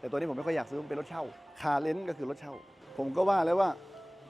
แต่ตัวนี้ผมไม่ค่อยอยากซื้อมันเป็นรถเช่า คาเลนก็คือรถเช่า ผมก็ว่าแล้วว่า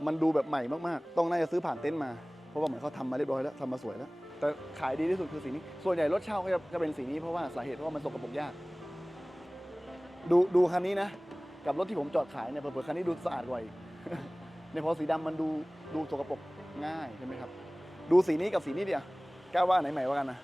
มันดูแบบใหม่มากๆ ต้องน่าจะซื้อผ่านเต็นท์มา เพราะว่าเหมือนเขาทำมาเรียบร้อยแล้วทำมาสวยแล้ว แต่ขายดีที่สุดคือสีนี้ ส่วนใหญ่รถเช่าก็จะจะเป็นสีนี้เพราะว่าสาเหตุเพราะว่ามันสกปรกยาก ดูดูคันนี้นะ กับรถที่ผมจอดขายเนี่ยเผื่อๆคันนี้ดูสะอาดกว่าอีก เนี่ยพอสีดำมันดูดูสกปรกง่ายใช่ไหมครับ ดูสีนี้กับสีนี้เดียวกล้าว่าไหนใหม่กว่ากันนะ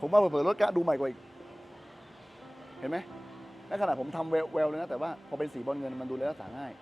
ผมว่าเผื่อๆรถกล้าดูใหม่กว่าอีก เห็นไหม ในขณะผมทำแววแววเลยนะ แต่ว่าพอเป็นสีบอลเงินมันดูแลรักษาง่าย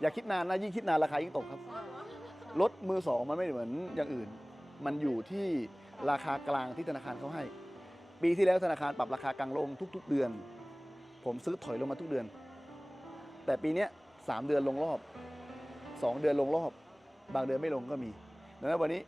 อย่าคิดนานนะยิ่งคิดนานราคายิ่งตกครับ รถมือสองมันไม่เหมือนอย่างอื่น มันอยู่ที่ราคากลางที่ธนาคารเขาให้ ปีที่แล้วธนาคารปรับราคากลางลงทุก ๆ เดือน ผมซื้อถอยลงมาทุกเดือน แต่ปีเนี้ยสามเดือนลงรอบสองเดือนลงรอบ บางเดือนไม่ลงก็มีดังนั้นวันนี้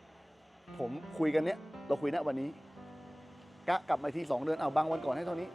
ผมคุยกันเนี้ยเราคุยณวันนี้กะกลับมาอีกทีสองเดือนเอาบางวันก่อนให้เท่านี้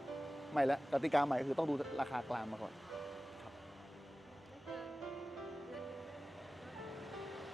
ไม่ละกติกาใหม่ก็คือต้องดูราคากลางมาก่อนครับ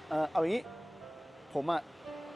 เอ่อเอาอย่างนี้ผมอะ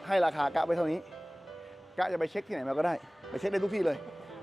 ให้ราคากะไว้เท่านี้ กะจะไปเช็คที่ไหนมาก็ได้ ไปเช็คได้ทุกที่เลย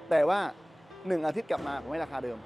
แต่ว่าหนึ่งอาทิตย์กลับมาผมให้ราคาเดิม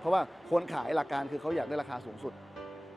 เพราะว่าคนขายหลักการคือเขาอยากได้ราคาสูงสุด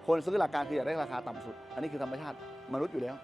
คนซื้อหลักการคืออยากได้ราคาต่ำสุด อันนี้คือธรรมชาติมนุษย์อยู่แล้ว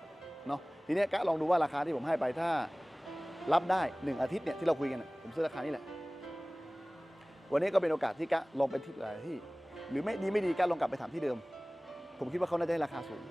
เนาะทีเนี้ยกะลองดูว่าราคาที่ผมให้ไปถ้ารับได้หนึ่งอาทิตย์เนี่ยที่เราคุยกันน่ะผมซื้อราคานี้แหละ วันนี้ก็เป็นโอกาสที่กะลองไปที่หลายที่ หรือไม่ดีไม่ดีกะลองกลับไปถามที่เดิม ผมคิดว่าเขาน่าจะได้ราคาสูง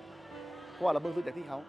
เพราะว่าเราเพิ่งซื้อจากที่เขา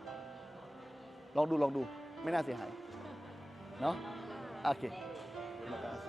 ลองดูลองดูไม่น่าเสียหาย เนาะโอเคมากาเซ